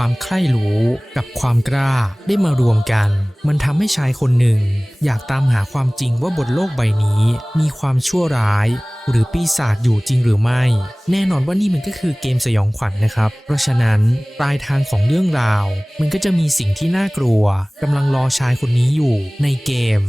ความใคร่รู้กับความกล้าได้มารวมกัน มันทำให้ชายคนหนึ่ง อยากตามหาความจริงว่าบนโลกใบนี้ มีความชั่วร้าย หรือปีศาจอยู่จริงหรือไม่ แน่นอนว่านี่มันก็คือเกมสยองขวัญนะครับ เพราะฉะนั้นปลายทางของเรื่องราว มันก็จะมีสิ่งที่น่ากลัวกำลังรอชายคนนี้อยู่ ในเกม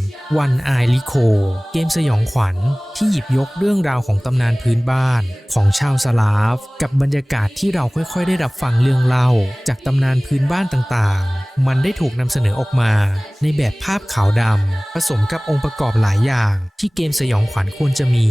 One Eye Lico เกมสยองขวัญ ที่หยิบยกเรื่องราวของตำนานพื้นบ้านของชาวสลาฟ กับบรรยากาศที่เราค่อยๆ ได้รับฟังเรื่องเล่า จากตำนานพื้นบ้านต่างๆ มันได้ถูกนำเสนอออกมา ในแบบภาพขาวดำผสมกับองค์ประกอบหลายอย่าง ที่เกมสยองขวัญควรจะมี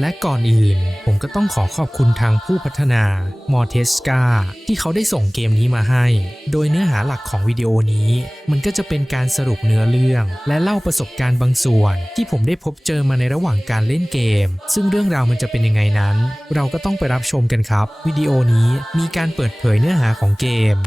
และก่อนอื่น ผมก็ต้องขอขอบคุณทางผู้พัฒนามอเทสกาที่เขาได้ส่งเกมนี้มาให้ โดยเนื้อหาหลักของวิดีโอนี้ มันก็จะเป็นการสรุปเนื้อเรื่อง และเล่าประสบการณ์บางส่วน ที่ผมได้พบเจอมาในระหว่างการเล่นเกม ซึ่งเรื่องราวมันจะเป็นยังไงนั้น เราก็ต้องไปรับชมกันครับ วิดีโอนี้มีการเปิดเผยเนื้อหาของเกม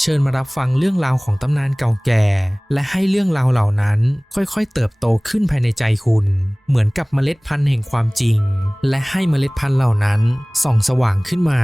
เชิญมารับฟังเรื่องราวของตำนานเก่าแก่ และให้เรื่องราวเหล่านั้น ค่อยๆ เติบโตขึ้นภายในใจคุณ เหมือนกับเมล็ดพันธุ์แห่งความจริง และให้เมล็ดพันธุ์เหล่านั้นส่องสว่างขึ้นมา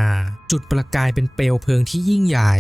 จุดประกายเป็นเปลวเพลิงที่ยิ่งใหญ่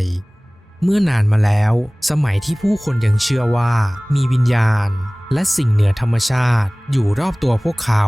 เมื่อนานมาแล้ว สมัยที่ผู้คนยังเชื่อว่า มีวิญญาณ และสิ่งเหนือธรรมชาติ อยู่รอบตัวพวกเขา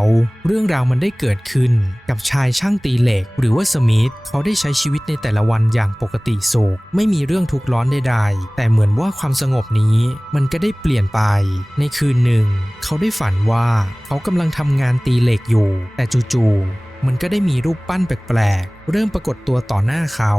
เรื่องราวมันได้เกิดขึ้นกับชายช่างตีเหล็ก หรือว่าสมิธเขาได้ใช้ชีวิตในแต่ละวันอย่างปกติสุข ไม่มีเรื่องทุกข์ร้อนใดๆ แต่เหมือนว่าความสงบนี้มันก็ได้เปลี่ยนไป ในคืนหนึ่ง เขาได้ฝันว่าเขากำลังทำงานตีเหล็กอยู่ แต่จู่ๆมันก็ได้มีรูปปั้นแปลก เริ่มปรากฏตัวต่อหน้าเขา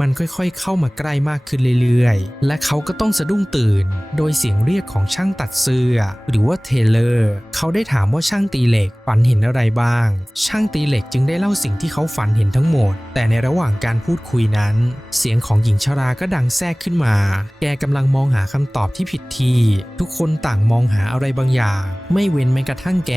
มันค่อยๆ เข้ามาใกล้มากขึ้นเรื่อยๆ และเขาก็ต้องสะดุ้งตื่น โดยเสียงเรียกของช่างตัดเสื้อ หรือว่าเทเลอร์ เขาได้ถามว่าช่างตีเหล็กฝันเห็นอะไรบ้าง ช่างตีเหล็กจึงได้เล่าสิ่งที่เขาฝันเห็นทั้งหมด แต่ในระหว่างการพูดคุยนั้น เสียงของหญิงชราก็ดังแทรกขึ้นมา แกกำลังมองหาคำตอบที่ผิดที่ ทุกคนต่างมองหาอะไรบางอย่าง ไม่เว้นแม้กระทั่งแก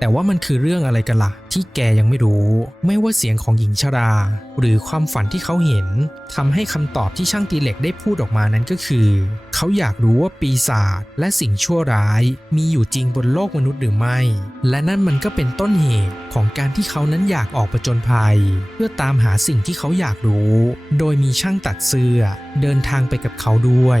แต่ว่ามันคือเรื่องอะไรกันล่ะ ที่แกยังไม่รู้ ไม่ว่าเสียงของหญิงชราหรือความฝันที่เขาเห็นทำให้คำตอบที่ช่างตีเหล็กได้พูดออกมานั้นก็คือ เขาอยากรู้ว่าปีศาจและสิ่งชั่วร้าย มีอยู่จริงบนโลกมนุษย์หรือไม่ และนั่นมันก็เป็นต้นเหตุของการที่เขานั้นอยากออกประจนภัย เพื่อตามหาสิ่งที่เขาอยากรู้ โดยมีช่างตัดเสื้อ เดินทางไปกับเขาด้วย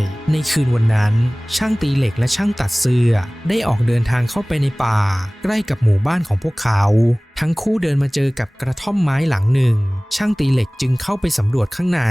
ในคืนวันนั้น ช่างตีเหล็กและช่างตัดเสื้อ ได้ออกเดินทางเข้าไปในป่า ใกล้กับหมู่บ้านของพวกเขา ทั้งคู่เดินมาเจอกับกระท่อมไม้หลังหนึ่ง ช่างตีเหล็กจึงเข้าไปสำรวจข้างใน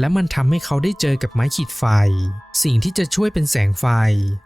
และมันทำให้เขาได้เจอกับไม้ขีดไฟ สิ่งที่จะช่วยเป็นแสงไฟ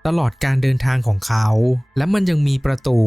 ตลอดการเดินทางของเขา และมันยังมีประตู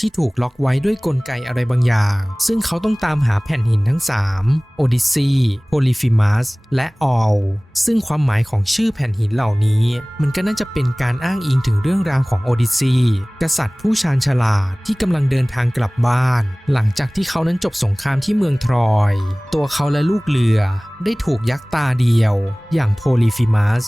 ที่ถูกล็อกไว้ด้วยกลไกอะไรบางอย่าง ซึ่งเขาต้องตามหาแผ่นหินทั้ง 3 โอดิซีโพลิฟิมัส และออล ซึ่งความหมายของชื่อแผ่นหินเหล่านี้ มันก็น่าจะเป็นการอ้างอิงถึงเรื่องราวของโอดิซีกษัตริย์ผู้ชาญฉลาดที่กำลังเดินทางกลับบ้าน หลังจากที่เขานั้นจบสงครามที่เมืองทรอย ตัวเขาและลูกเรือได้ถูกยักษ์ตาเดียว อย่างโพลิฟิมัส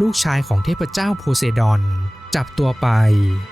ลูกชายของเทพเจ้าโพไซดอน จับตัวไป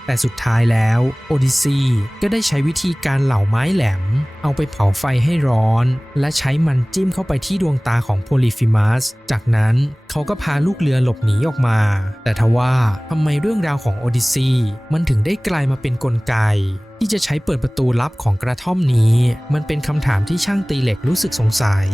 แต่สุดท้ายแล้วโอดิซีก็ได้ใช้วิธีการเหล่าไม้แหลม เอาไปเผาไฟให้ร้อน และใช้มันจิ้มเข้าไปที่ดวงตาของโพลิฟิมัส จากนั้นเขาก็พาลูกเรือหลบหนีออกมา แต่ทว่าทำไมเรื่องราวของโอดิซีมันถึงได้กลายมาเป็นนกลไก ที่จะใช้เปิดประตูลับของกระท่อมนี้ มันเป็นคำถามที่ช่างตีเหล็กรู้สึกสงสัย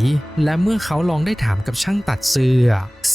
และเมื่อเขาลองได้ถามกับช่างตัดเสื้อ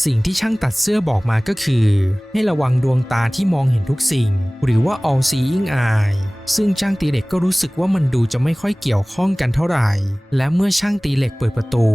สิ่งที่ช่างตัดเสื้อบอกมาก็คือ ให้ระวังดวงตาที่มองเห็นทุกสิ่ง หรือว่า all seeing eye ซึ่งช่างตีเหล็กก็รู้สึกว่ามันดูจะไม่ค่อยเกี่ยวข้องกันเท่าไหร่ และเมื่อช่างตีเหล็กเปิดประตู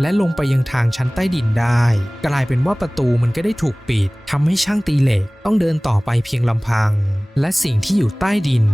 และลงไปยังทางชั้นใต้ดินได้ กลายเป็นว่าประตูมันก็ได้ถูกปิดทำให้ช่างตีเหล็กต้องเดินต่อไปเพียงลำพัง และสิ่งที่อยู่ใต้ดิน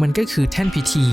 มันก็คือแท่นพิธี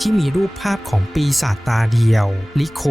ที่มีรูปภาพของปีศาจตาเดียว ลิโค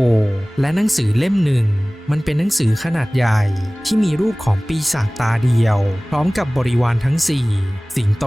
และหนังสือเล่มหนึ่ง มันเป็นหนังสือขนาดใหญ่ที่มีรูปของปีศาจตาเดียว พร้อมกับบริวารทั้ง 4 สิงโต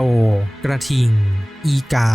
กระทิง อีกา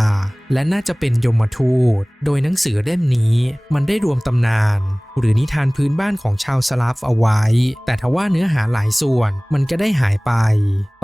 และน่าจะเป็นยมทูต โดยหนังสือเล่มนี้มันได้รวมตำนาน หรือนิทานพื้นบ้านของชาวสลาฟเอาไว้ แต่ทว่าเนื้อหาหลายส่วนมันก็ได้หายไป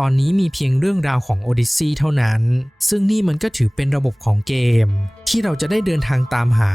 ตอนนี้มีเพียงเรื่องราวของโอดิซีเท่านั้น ซึ่งนี่มันก็ถือเป็นระบบของเกม ที่เราจะได้เดินทางตามหา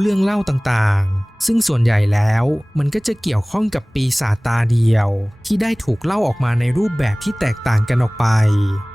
เรื่องเล่าต่างๆ ซึ่งส่วนใหญ่แล้วมันก็จะเกี่ยวข้องกับปีศาจตาเดียว ที่ได้ถูกเล่าออกมาในรูปแบบที่แตกต่างกันออกไป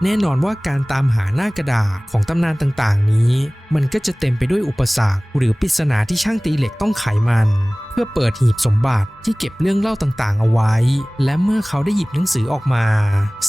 แน่นอนว่าการตามหาหน้ากระดาษของตำนานต่างๆนี้ มันก็จะเต็มไปด้วยอุปสรรคหรือปริศนาที่ช่างตีเหล็กต้องไขมัน เพื่อเปิดหีบสมบัติที่เก็บเรื่องเล่าต่างๆ เอาไว้ และเมื่อเขาได้หยิบหนังสือออกมา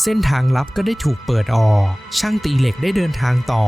เส้นทางลับก็ได้ถูกเปิดออก ช่างตีเหล็กได้เดินทางต่อ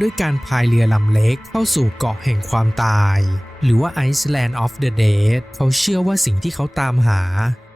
ด้วยการพายเรือลำเล็กเข้าสู่เกาะแห่งความตาย หรือว่า Iceland of the Dead เขาเชื่อว่าสิ่งที่เขาตามหา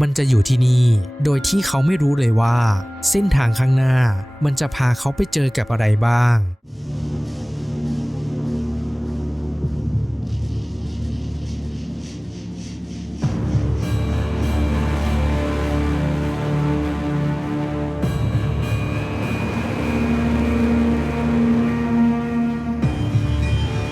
มันจะอยู่ที่นี่ โดยที่เขาไม่รู้เลยว่า เส้นทางข้างหน้า มันจะพาเขาไปเจอกับอะไรบ้าง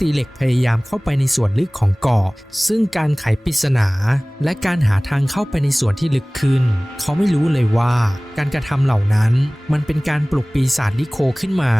ตีเหล็กพยายามเข้าไปในส่วนลึกของเกาะ ซึ่งการไขปริศนา และการหาทางเข้าไปในส่วนที่ลึกขึ้น เขาไม่รู้เลยว่า การกระทำเหล่านั้น มันเป็นการปลุกปีศาจลิโคขึ้นมา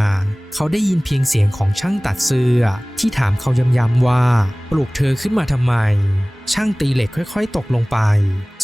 เขาได้ยินเพียงเสียงของช่างตัดเสื้อ ที่ถามเขาย้ำๆว่า ปลุกเธอขึ้นมาทำไม ช่างตีเหล็กค่อยๆ ตกลงไป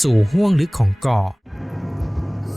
สู่ห้วงลึกของเกาะ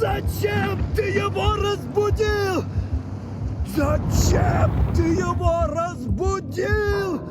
Зачем ты его разбудил? Зачем ты его разбудил?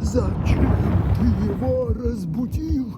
Зачем ты его разбудил?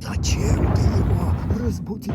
Зачем ты его разбудил?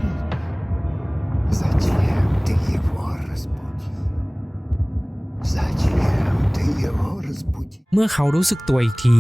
เมื่อเขารู้สึกตัวอีกที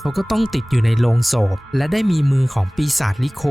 เขาก็ต้องติดอยู่ในโลงศพ และได้มีมือของปีศาจลิโค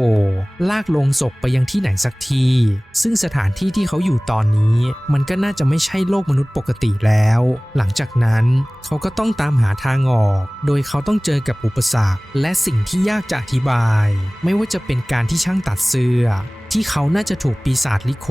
ลากโลงศพไปยังที่ไหนสักที ซึ่งสถานที่ที่เขาอยู่ตอนนี้ มันก็น่าจะไม่ใช่โลกมนุษย์ปกติแล้ว หลังจากนั้น เขาก็ต้องตามหาทางออก โดยเขาต้องเจอกับอุปสรรค และสิ่งที่ยากจะอธิบาย ไม่ว่าจะเป็นการที่ช่างตัดเสื้อ ที่เขาน่าจะถูกปีศาจลิโค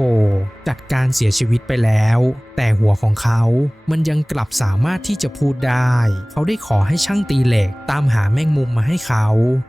จัดการเสียชีวิตไปแล้ว แต่หัวของเขามันยังกลับสามารถที่จะพูดได้ เขาได้ขอให้ช่างตีเหล็กตามหาแมงมุมมาให้เขา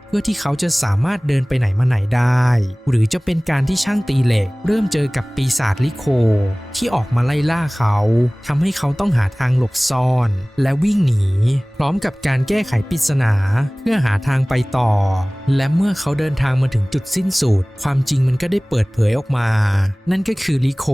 เพื่อที่เขาจะสามารถเดินไปไหนมาไหนได้ หรือจะเป็นการที่ช่างตีเหล็ก เริ่มเจอกับปีศาจลิโค ที่ออกมาไล่ล่าเขาทำให้เขาต้องหาทางหลบซ่อน และวิ่งหนี พร้อมกับการแก้ไขปริศนาเพื่อหาทางไปต่อ และเมื่อเขาเดินทางมาถึงจุดสิ้นสุด ความจริงมันก็ได้เปิดเผยออกมา นั่นก็คือลิโค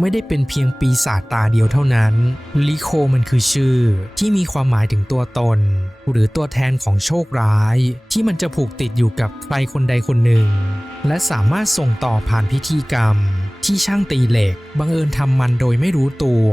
ไม่ได้เป็นเพียงปีศาจตาเดียวเท่านั้นลิโคมันคือชื่อ ที่มีความหมายถึงตัวตน หรือตัวแทนของโชคร้าย ที่มันจะผูกติดอยู่กับใครคนใดคนหนึ่ง และสามารถส่งต่อผ่านพิธีกรรม ที่ช่างตีเหล็กบังเอิญทำมันโดยไม่รู้ตัว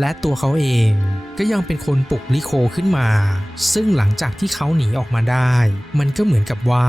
และตัวเขาเองก็ยังเป็นคนปลุกลิโคขึ้นมา ซึ่งหลังจากที่เขาหนีออกมาได้ มันก็เหมือนกับว่า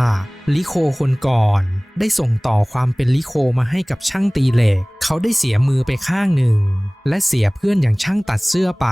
ลิโคคนก่อน ได้ส่งต่อความเป็นลิโคมาให้กับช่างตีเหล็ก เขาได้เสียมือไปข้างหนึ่ง และเสียเพื่อนอย่างช่างตัดเสื้อไป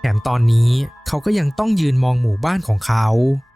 แถมตอนนี้เขาก็ยังต้องยืนมองหมู่บ้านของเขา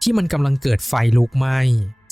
ที่มันกำลังเกิดไฟลุกไหม้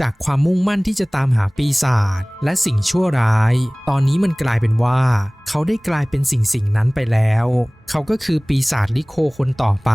จากความมุ่งมั่นที่จะตามหาปีศาจและสิ่งชั่วร้าย ตอนนี้มันกลายเป็นว่า เขาได้กลายเป็นสิ่งสิ่งนั้นไปแล้ว เขาก็คือปีศาจลิโคคนต่อไป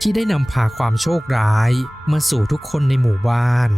ที่ได้นำพาความโชคร้าย มาสู่ทุกคนในหมู่บ้าน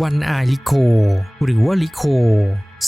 วันอาลิโค หรือว่าลิโค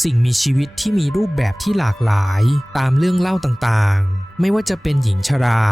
สิ่งมีชีวิตที่มีรูปแบบที่หลากหลายตามเรื่องเล่าต่างๆไม่ว่าจะเป็นหญิงชรา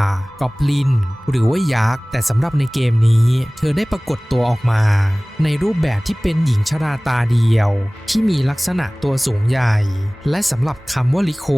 กอบลิน หรือว่ายักษ์ แต่สำหรับในเกมนี้ เธอได้ปรากฏตัวออกมา ในรูปแบบที่เป็นหญิงชราตาเดียว ที่มีลักษณะตัวสูงใหญ่ และสำหรับคำว่าลิโค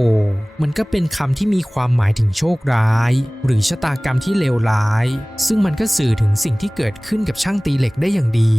มันก็เป็นคำที่มีความหมายถึงโชคร้าย หรือชะตากรรมที่เลวร้าย ซึ่งมันก็สื่อถึงสิ่งที่เกิดขึ้นกับช่างตีเหล็กได้อย่างดี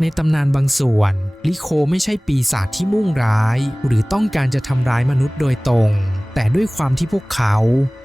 ในตำนานบางส่วน ลิโคไม่ใช่ปีศาจที่มุ่งร้าย หรือต้องการจะทำร้ายมนุษย์โดยตรง แต่ด้วยความที่พวกเขา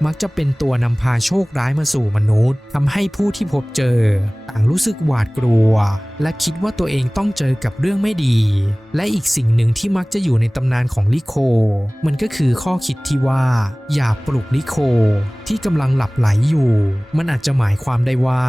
มักจะเป็นตัวนำพาโชคร้ายมาสู่มนุษย์ทำให้ผู้ที่พบเจอต่างรู้สึกหวาดกลัว และคิดว่าตัวเองต้องเจอกับเรื่องไม่ดี และอีกสิ่งหนึ่งที่มักจะอยู่ในตำนานของลิโค มันก็คือข้อคิดที่ว่า อย่าปลุกลิโค ที่กำลังหลับไหลอยู่ มันอาจจะหมายความได้ว่า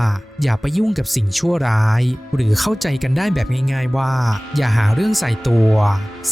อย่าไปยุ่งกับสิ่งชั่วร้าย หรือเข้าใจกันได้แบบง่าย ๆว่า อย่าหาเรื่องใส่ตัว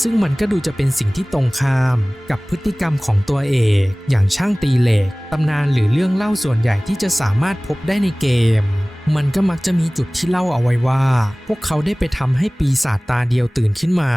ซึ่งมันก็ดูจะเป็นสิ่งที่ตรงข้ามกับพฤติกรรมของตัวเอกอย่างช่างตีเหล็กตำนานหรือเรื่องเล่าส่วนใหญ่ที่จะสามารถพบได้ในเกม มันก็มักจะมีจุดที่เล่าเอาไว้ว่า พวกเขาได้ไปทำให้ปีศาจตาเดียวตื่นขึ้นมา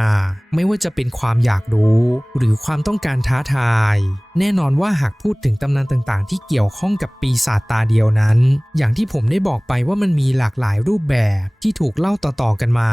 ไม่ว่าจะเป็นความอยากรู้ หรือความต้องการท้าทายแน่นอนว่าหากพูดถึงตำนานต่างๆ ที่เกี่ยวข้องกับปีศาจตาเดียวนั้น อย่างที่ผมได้บอกไปว่ามันมีหลากหลายรูปแบบที่ถูกเล่าต่อๆกันมา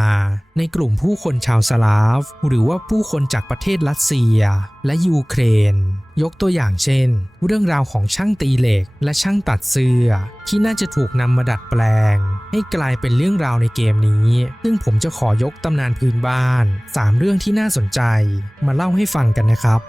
ในกลุ่มผู้คนชาวสลาฟ หรือว่าผู้คนจากประเทศรัสเซีย และยูเครน ยกตัวอย่างเช่น เรื่องราวของช่างตีเหล็ก และช่างตัดเสื้อ ที่น่าจะถูกนำมาดัดแปลง ให้กลายเป็นเรื่องราวในเกมนี้ ซึ่งผมจะขอยกตำนานพื้นบ้าน 3 เรื่องที่น่าสนใจ มาเล่าให้ฟังกันนะครับ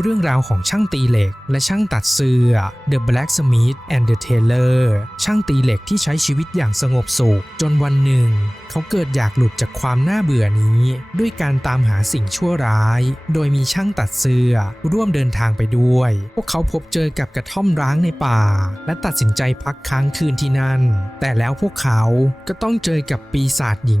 เรื่องราวของช่างตีเหล็ก และช่างตัดเสื้อ The Blacksmith and the Tailor ช่างตีเหล็กที่ใช้ชีวิตอย่างสงบสุข จนวันหนึ่ง เขาเกิดอยากหลุดจากความน่าเบื่อนี้ ด้วยการตามหาสิ่งชั่วร้าย โดยมีช่างตัดเสื้อร่วมเดินทางไปด้วย พวกเขาพบเจอกับกระท่อมร้างในป่า และตัดสินใจพักค้างคืนที่นั่น แต่แล้วพวกเขาก็ต้องเจอกับปีศาจหญิง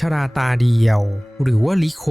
ชราตาเดียวหรือว่าลิโค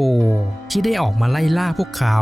ที่ได้ออกมาไล่ล่าพวกเขา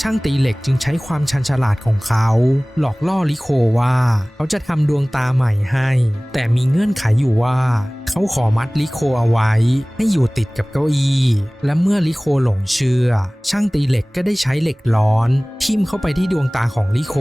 ช่างตีเหล็กจึงใช้ความชันฉลาดของเขา หลอกล่อลิโคว่า เขาจะทำดวงตาใหม่ให้ แต่มีเงื่อนไขอยู่ว่า เขาขอมัดลิโคเอาไว้ ให้อยู่ติดกับเก้าอี้ และเมื่อลิโคหลงเชื่อ ช่างตีเหล็กก็ได้ใช้เหล็กร้อน ทิ่มเข้าไปที่ดวงตาของลิโค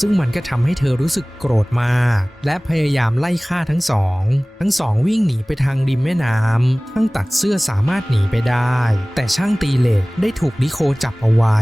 ซึ่งมันก็ทำให้เธอรู้สึกโกรธมาก และพยายามไล่ฆ่าทั้งสอง ทั้งสองวิ่งหนีไปทางริมแม่น้ำช่างตัดเสื้อสามารถหนีไปได้ แต่ช่างตีเหล็กได้ถูกลิโคจับเอาไว้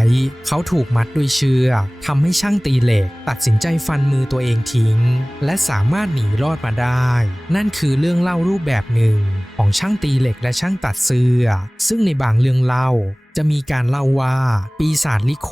เขาถูกมัดด้วยเชือกทำให้ช่างตีเหล็ก ตัดสินใจฟันมือตัวเองทิ้ง และสามารถหนีรอดมาได้ นั่นคือเรื่องเล่ารูปแบบหนึ่ง ของช่างตีเหล็กและช่างตัดเสื้อ ซึ่งในบางเรื่องเล่าจะมีการเล่าว่าปีศาจลิโค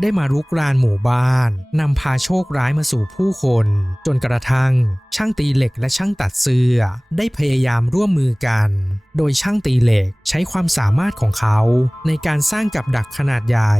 ได้มารุกรานหมู่บ้านนำพาโชคร้ายมาสู่ผู้คน จนกระทั่ง ช่างตีเหล็กและช่างตัดเสื้อ ได้พยายามร่วมมือกัน โดยช่างตีเหล็กใช้ความสามารถของเขาในการสร้างกับดักขนาดใหญ่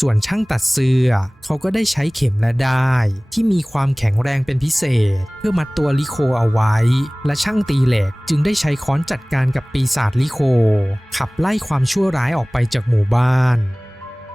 ส่วนช่างตัดเสื้อ เขาก็ได้ใช้เข็มและได้ายที่มีความแข็งแรงเป็นพิเศษ เพื่อมัดตัวลิโคเอาไว้ และช่างตีเหล็กจึงได้ใช้ค้อนจัดการกับปีศาจลิโค ขับไล่ความชั่วร้ายออกไปจากหมู่บ้าน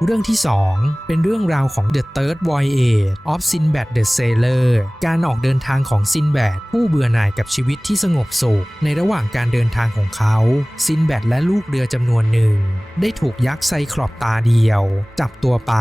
เรื่องที่ 2 เป็นเรื่องราวของ The Third Voyage of Sinbad the Sailor การออกเดินทางของซินแบดผู้เบื่อหน่ายกับชีวิตที่สงบสุข ในระหว่างการเดินทางของเขา ซินแบดและลูกเรือจำนวนหนึ่ง ได้ถูกยักษ์ไซคลอปตาเดียว จับตัวไป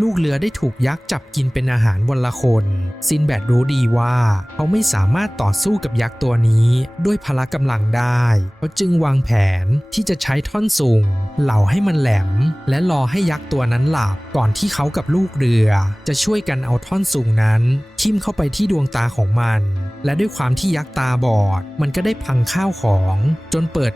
ลูกเรือได้ถูกยักษ์จับกินเป็นอาหารวันละคน ซินแบดรู้ดีว่าเขาไม่สามารถต่อสู้กับยักษ์ตัวนี้ด้วยพละกำลังได้เขาจึงวางแผนที่จะใช้ท่อนสูงเหล่าให้มันแหลม และรอให้ยักษ์ตัวนั้นหลับก่อนที่เขากับลูกเรือ จะช่วยกันเอาท่อนสูงนั้น ทิ่มเข้าไปที่ดวงตาของมัน และด้วยความที่ยักษ์ตาบอด มันก็ได้พังข้าวของ จนเปิด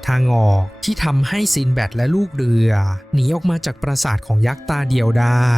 ทางออกที่ทำให้ซินแบดและลูกเรือ หนีออกมาจากปราสาทของยักษ์ตาเดียวได้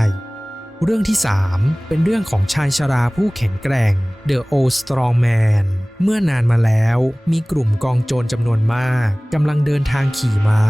เรื่องที่ 3 เป็นเรื่องของชายชราผู้แข็งแกร่ง The Old Strong Man เมื่อนานมาแล้วมีกลุ่มกองโจรจำนวนมากกำลังเดินทางขี่ม้า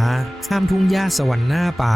ข้ามทุ่งหญ้าสวรรค์หน้าไป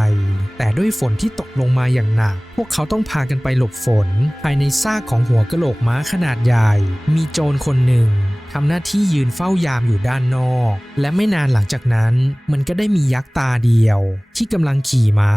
แต่ด้วยฝนที่ตกลงมาอย่างหนัก พวกเขาต้องพากันไปหลบฝน ภายในซากของหัวกะโหลกม้าขนาดใหญ่ มีโจรคนหนึ่งทำหน้าที่ยืนเฝ้ายามอยู่ด้านนอก และไม่นานหลังจากนั้น มันก็ได้มียักษ์ตาเดียว ที่กำลังขี่ม้า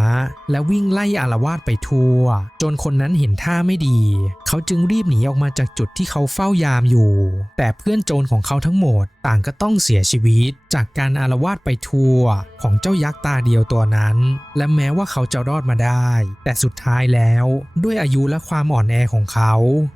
และวิ่งไล่อารวาสไปทั่ว จนคนนั้นเห็นท่าไม่ดี เขาจึงรีบหนีออกมาจากจุดที่เขาเฝ้ายามอยู่ แต่เพื่อนโจรของเขาทั้งหมด ต่างก็ต้องเสียชีวิต จากการอารวาสไปทั่ว ของเจ้ายักษ์ตาเดียวตัวนั้น และแม้ว่าเขาจะรอดมาได้ แต่สุดท้ายแล้ว ด้วยอายุและความอ่อนแอของเขา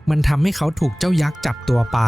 มันทำให้เขาถูกเจ้ายักษ์จับตัวไป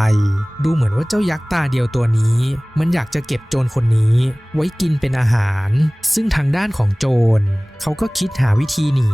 ดูเหมือนว่าเจ้ายักษ์ตาเดียวตัวนี้ มันอยากจะเก็บโจรคนนี้ ไว้กินเป็นอาหาร ซึ่งทางด้านของโจรเขาก็คิดหาวิธีหนี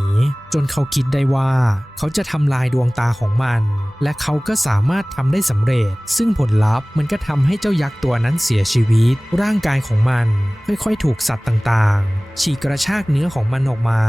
จนเขาคิดได้ว่า เขาจะทำลายดวงตาของมัน และเขาก็สามารถทำได้สำเร็จ ซึ่งผลลัพธ์มันก็ทำให้เจ้ายักษ์ตัวนั้นเสียชีวิต ร่างกายของมันค่อยๆ ถูกสัตว์ต่างๆ ฉีกกระชากเนื้อของมันออกมา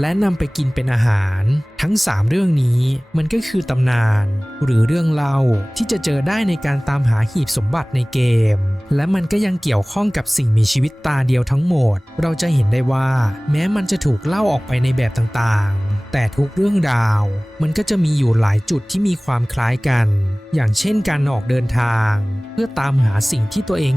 และนำไปกินเป็นอาหาร ทั้ง 3 เรื่องนี้มันก็คือตำนาน หรือเรื่องเล่าที่จะเจอได้ในการตามหาหีบสมบัติในเกม และมันก็ยังเกี่ยวข้องกับสิ่งมีชีวิตตาเดียวทั้งหมด เราจะเห็นได้ว่า แม้มันจะถูกเล่าออกไปในแบบต่างๆ แต่ทุกเรื่องราว มันก็จะมีอยู่หลายจุดที่มีความคล้ายกัน อย่างเช่นการออกเดินทาง เพื่อตามหาสิ่งที่ตัวเอง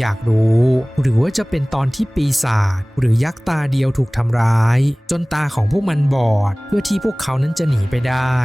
อยากรู้ หรือว่าจะเป็นตอนที่ปีศาจหรือยักษ์ตาเดียวถูกทำร้าย จนตาของพวกมันบอด เพื่อที่พวกเขานั้นจะหนีไปได้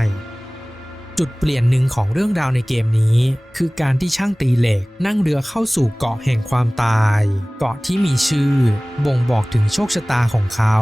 จุดเปลี่ยนหนึ่งของเรื่องราวในเกมนี้ คือการที่ช่างตีเหล็ก นั่งเรือเข้าสู่เกาะแห่งความตาย เกาะที่มีชื่อ บ่งบอกถึงโชคชะตาของเขา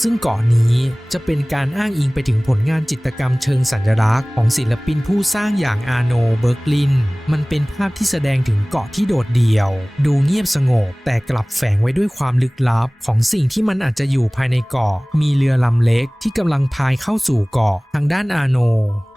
ซึ่งเกาะนี้จะเป็นการอ้างอิงไปถึงผลงานจิตรกรรมเชิงสัญลักษณ์ของศิลปินผู้สร้างอย่างอาโนเบิร์กลิน มันเป็นภาพที่แสดงถึงเกาะที่โดดเดี่ยว ดูเงียบสงบ แต่กลับแฝงไว้ด้วยความลึกลับ ของสิ่งที่มันอาจจะอยู่ภายในเกาะ มีเรือลำเล็กที่กำลังพายเข้าสู่เกาะทางด้านอาโน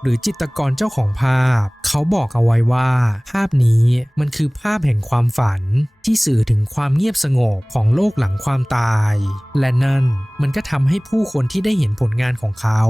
หรือจิตกรเจ้าของภาพ เขาบอกเอาไว้ว่า ภาพนี้มันคือภาพแห่งความฝัน ที่สื่อถึงความเงียบสงบของโลกหลังความตาย และนั่นมันก็ทำให้ผู้คนที่ได้เห็นผลงานของเขา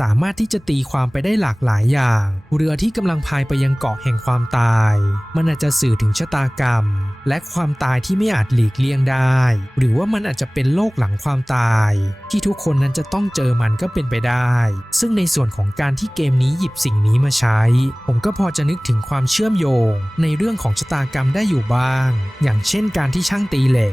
สามารถที่จะตีความไปได้หลากหลายอย่าง เรือที่กำลังพายไปยังเกาะแห่งความตาย มันอาจจะสื่อถึงชะตากรรม และความตายที่ไม่อาจหลีกเลี่ยงได้ หรือว่ามันอาจจะเป็นโลกหลังความตาย ที่ทุกคนนั้นจะต้องเจอมันก็เป็นไปได้ ซึ่งในส่วนของการที่เกมนี้หยิบสิ่งนี้มาใช้ ผมก็พอจะนึกถึงความเชื่อมโยง ในเรื่องของชะตากรรมได้อยู่บ้าง อย่างเช่นการที่ช่างตีเหล็ก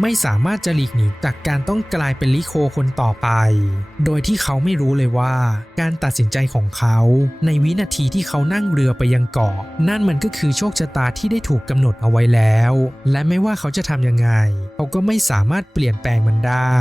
ไม่สามารถจะหลีกหนีจากการต้องกลายเป็นลิโคคนต่อไป โดยที่เขาไม่รู้เลยว่า การตัดสินใจของเขา ในวินาทีที่เขานั่งเรือไปยังเกาะ นั่นมันก็คือโชคชะตาที่ได้ถูกกำหนดเอาไว้แล้ว และไม่ว่าเขาจะทำยังไง เขาก็ไม่สามารถเปลี่ยนแปลงมันได้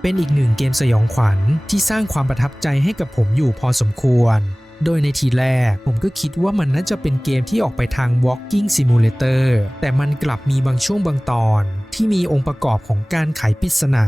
เป็นอีกหนึ่งเกมสยองขวัญที่สร้างความประทับใจให้กับผมอยู่พอสมควร โดยในทีแรกผมก็คิดว่ามันน่าจะเป็นเกมที่ออกไปทาง Walking Simulator แต่มันกลับมีบางช่วงบางตอน ที่มีองค์ประกอบของการไขปริศนา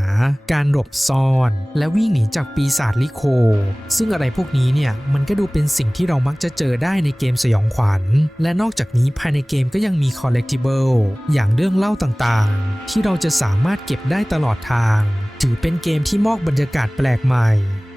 การหลบซ่อน และวิ่งหนีจากปีศาจลิโค ซึ่งอะไรพวกนี้เนี่ยมันก็ดูเป็นสิ่งที่เรามักจะเจอได้ในเกมสยองขวัญ และนอกจากนี้ภายในเกมก็ยังมี collectible อย่างเรื่องเล่าต่างๆ ที่เราจะสามารถเก็บได้ตลอดทาง ถือเป็นเกมที่มอบบรรยากาศแปลกใหม่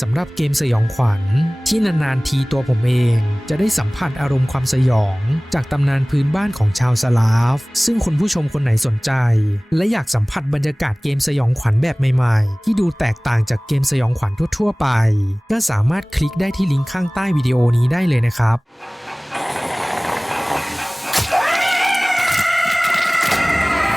สำหรับเกมสยองขวัญ ที่นานๆทีตัวผมเอง จะได้สัมผัสอารมณ์ความสยอง จากตำนานพื้นบ้านของชาวสลาฟ ซึ่งคุณผู้ชมคนไหนสนใจ และอยากสัมผัสบรรยากาศเกมสยองขวัญแบบใหม่ๆ ที่ดูแตกต่างจากเกมสยองขวัญทั่วๆไป ก็สามารถคลิกได้ที่ลิงก์ข้างใต้วิดีโอนี้ได้เลยนะครับ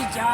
ยจอ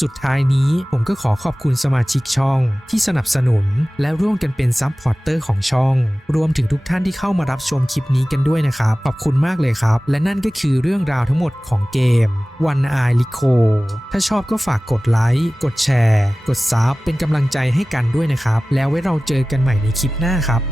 สุดท้ายนี้ผมก็ขอขอบคุณสมาชิกช่องที่สนับสนุน และร่วมกันเป็นซับพอร์เตอร์ของช่อง รวมถึงทุกท่านที่เข้ามารับชมคลิปนี้กันด้วยนะครับ ขอบคุณมากเลยครับ และนั่นก็คือเรื่องราวทั้งหมดของเกม One Eye Lico ถ้าชอบก็ฝากกดไลค์กดแชร์ กดซับเป็นกำลังใจให้กันด้วยนะครับ แล้วไว้เราเจอกันใหม่ในคลิปหน้าครับ